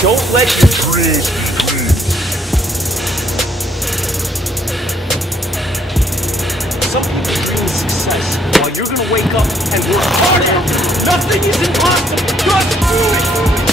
Don't let your dreams. Some people dream of success while you're gonna wake up and work harder. Nothing is impossible. Just do it.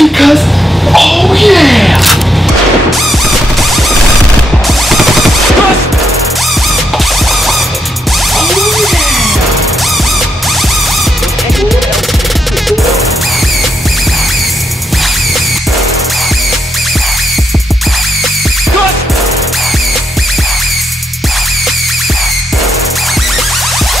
Because, oh yeah!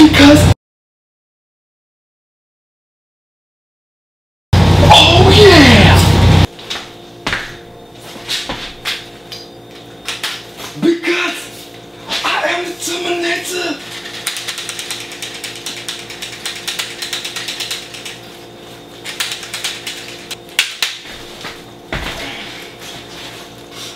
Because, oh yeah! Because I am the Terminator!